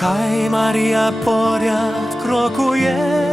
хай Марія поряд крокує,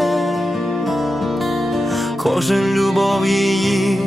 кожен любов її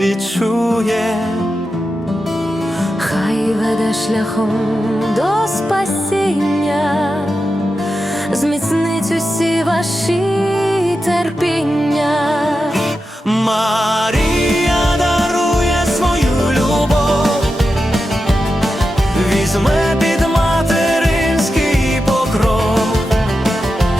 відчує, хай веде шляхом до спасіння, зміцнить усі ваші терпіння.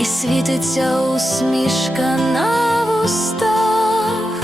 і світиться усмішка на вустах,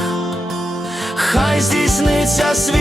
хай здійсниться світ.